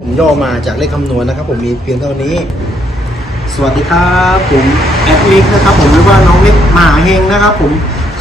ผมย่อมาจากเลขคำนวณนะครับ ผมมีเพียงเท่านี้ สวัสดีครับผมแอดมิกนะครับ ผมหรือว่าน้องเมิกหมาเฮงนะครับ ผม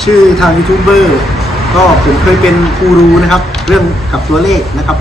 ชื่อทางยูทูบเบอร์ก็ผมเคยเป็นกูรูนะครับ เรื่องกับตัวเลขนะครับ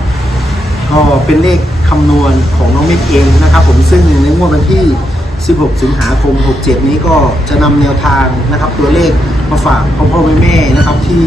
ก็เป็นเลขคำนวณของน้องเมิกเองนะครับ ผมซึ่งในงวดวันที่ 16 สิงหาคม 67 นี้ก็จะนำแนวทางนะครับ ตัวเลขมาฝากพ่อพ่อแม่แม่นะครับ ที่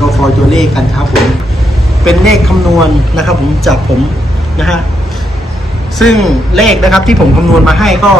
รอคอยตัวเลขกันครับผมเป็นเลขคำนวณนะครับ ผมจากผม นะฮะซึ่งเลขนะครับที่ผมคำนวณมาให้ก็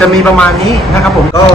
จะมีประมาณนี้นะครับผมก็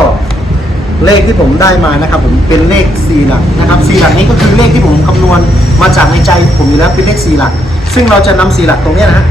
เลขที่ผมได้มานะครับ ผมเป็นเลข4หลักนะครับ4หลักนี้ก็คือเลขที่ผมคำนวณมาจากในใจผมอยู่แล้วเป็นเลข4หลัก ซึ่งเราจะนำ4หลักตรงนี้นะฮะ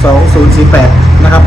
2048นะครับ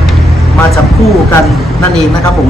มาจับคู่กันนั่นเองนะครับผม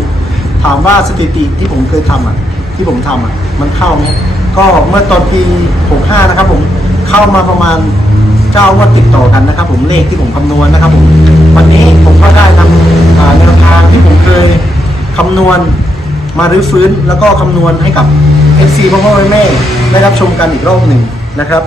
ถามว่าสถิติที่ผมเคยทำอะ ที่ผมทำอะ มันเข้าไหมก็เมื่อตอนปี65นะครับ ผมเข้ามาประมาณ เจ้างว่าติดต่อกันนะครับ ผมเลขที่ผมคำนวณนะครับ ผมวันนี้ผมก็ได้นำอ่าแนวทางที่ผมเคยคำนวณมารื้อฟื้นแล้วก็คำนวณให้กับ FC พ่อพ่อแม่แม่ได้รับชมกันอีกรอบหนึ่งนะครับ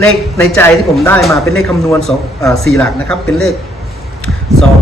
เลขในใจที่ผมได้มาเป็นเลขคำนวณสองสี่หลักนะครับ เป็นเลข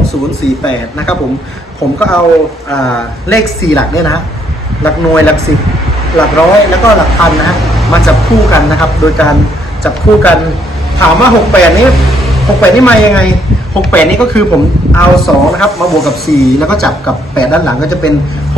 2048 นะครับผมผมก็เอาอาเลข 4 หลักเนี่ยนะฮะหลักหน่วยหลักสิบหลักร้อยแล้วก็หลักพันนะฮะมาจับคู่กันนะครับ โดยการ จับคู่กันถามว่า 68 นี้ 68 นี่มายังไง 68 นี่ก็คือผมเอา 2 นะครับ มาบวกกับ 4 แล้วก็จับกับ 8 ด้านหลังก็จะเป็น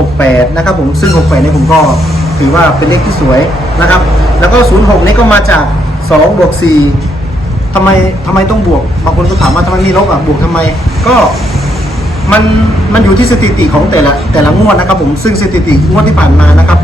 68 นะครับผมซึ่ง 68 นี่ผมก็ถือว่าเป็นเลขที่สวยนะครับ แล้วก็ 06 นี่ก็มาจาก 2 บวก 4ทำไมทำไมต้องบวก บางคนก็ถามว่าทำไมมีลบอะบวกทำไมก็มันมันอยู่ที่สถิติของแต่ละแต่ละงวดนะครับผมซึ่งสถิติงวดที่ผ่านมานะครับ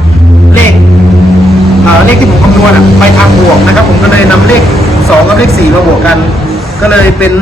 เลขที่ผมคำนวณอะไปทางบวกนะครับ ผมก็เลยนำเลข 2 กับเลข 4 มาบวกกัน ก็เลยเป็น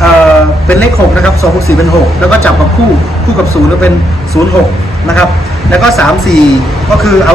เอ่อเป็นเลข6นะครับ2บวก4เป็น 6 แล้วก็จับกับคู่คู่กับ0ก็เป็น 0 6 นะครับ แล้วก็ 3 4 ก็คือเอา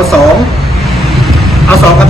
2 เอา 2 กับ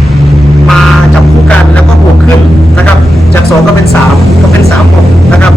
4 มาจับคู่กันแล้วก็บวกขึ้นนะครับ จาก 2 ก็เป็น 3 ก็เป็น 3 6 นะครับ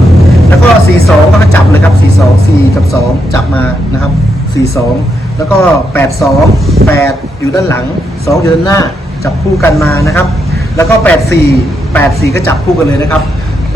แล้วก็ 4 2 ก็จับเลยครับ 4 2 4 กับ 2 จับมานะครับ 4 2 แล้วก็ 8 2 8 อยู่ด้านหลัง 2 อยู่ด้านหน้า จับคู่กันมานะครับ แล้วก็ 8 4 8 4 ก็จับคู่กันเลยนะครับ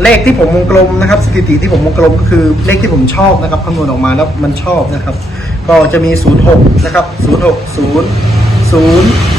เลขที่ผมวงกลมนะครับ สถิติที่ผมวงกลมก็คือเลขที่ผมชอบนะครับคำนวณออกมาแล้วมันชอบนะครับ ก็จะมี 06 นะครับ 06 0 0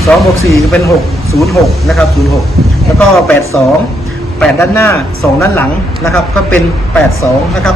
2บวก4ก็เป็น 6 0 6 นะครับ 0 6 แล้วก็ 8 2 8 ด้านหน้า 2 ด้านหลังนะครับ ก็เป็น 8 2 นะครับ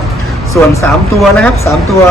ส่วน 3 ตัวนะครับ 3 ตัว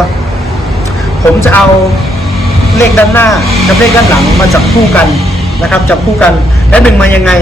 ผมจะเอา เลขด้านหน้ากับเลขด้านหลังมาจับคู่กันนะครับจับคู่กันและหนึ่งมายังไง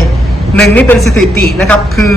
หนึ่งนี่เป็นสถิตินะครับคือ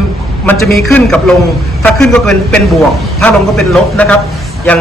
มันจะมีขึ้นกับลง ถ้าขึ้นก็เป็นเป็นบวก ถ้าลงก็เป็นลบนะครับ อย่าง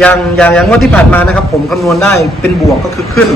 อย่างอย่างอย่างงวดที่ผ่านมานะครับ ผมคำนวณได้เป็นบวกก็คือขึ้น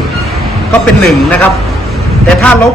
ก็เป็นหนึ่งนะครับ แต่ถ้าลบ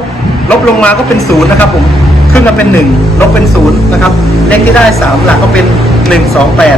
ลบลงมาก็เป็นศูนย์นะครับ ผมขึ้นมาเป็นหนึ่งลบเป็นศูนย์นะครับเลขที่ได้สามหลักก็เป็นหนึ่งสองแปด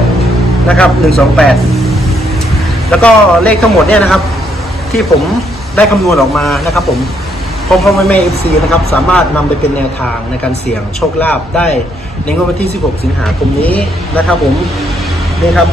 นะครับหนึ่งสองแปดแล้วก็เลขทั้งหมดเนี่ยนะครับ ที่ผมได้คำนวณออกมานะครับ ผมพ่อพ่อแม่แม่เอฟซีนะครับสามารถนำไปเป็นแนวทางในการเสี่ยงโชคลาภได้ในงวดวันที่ 16 สิงหาคมนี้นะครับ ผมนี่ครับ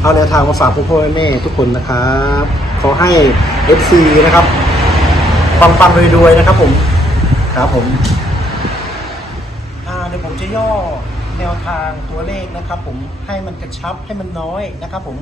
เอาแนวทางมาฝากพ่อพ่อแม่แม่ทุกคนนะครับขอให้ FC นะครับปังปังรวยๆนะครับ ผมครับผมเดี๋ยวผมจะย่อแนวทางตัวเลขนะครับ ผมให้มันกระชับให้มันน้อยนะครับ ผม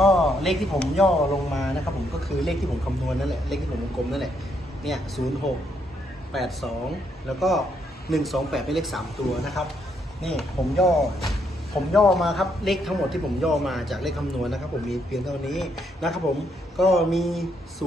ก็เลขที่ผมย่อลงมานะครับผมก็คือเลขที่ผมคำนวณนั่นแหละเลขที่ผมวงกลมนั่นแหละเนี่ยศูนย์หกแปดสองแล้วก็หนึ่งสองแปดเป็นเลขสามตัวนะครับ นี่ผมย่อผมย่อมาครับเลขทั้งหมดที่ผมย่อมาจากเลขคำนวณนะครับ ผมมีเพียงเท่านี้นะครับผมก็มี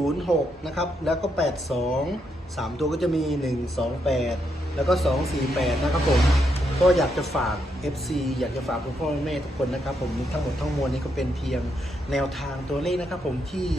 06 นะครับ แล้วก็ 82 3 ตัวก็จะมี 128 แล้วก็ 248 นะครับผม ก็อยากจะฝาก FC อยากจะฝากคุณพ่อแม่ทุกคนนะครับผมทั้งหมดทั้งมวลนี้ก็เป็นเพียงแนวทางตัวเลขนะครับผมที่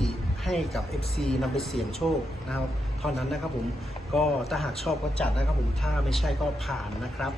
ให้กับ FC นำไปเสี่ยงโชคนะครับเท่านั้นนะครับผมก็ถ้าหากชอบก็จัดนะครับผมถ้าไม่ใช่ก็ผ่านนะครับ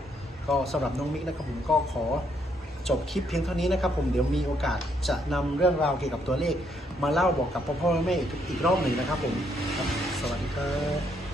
ก็สำหรับน้องมิกนะครับผมก็ขอจบคลิปเพียงเท่านี้นะครับผมเดี๋ยวมีโอกาสจะนำเรื่องราวเกี่ยวกับตัวเลข มาเล่าบอกกับพ่อพ่อแม่อีกอีกรอบหนึ่งนะครับผมสวัสดีครับ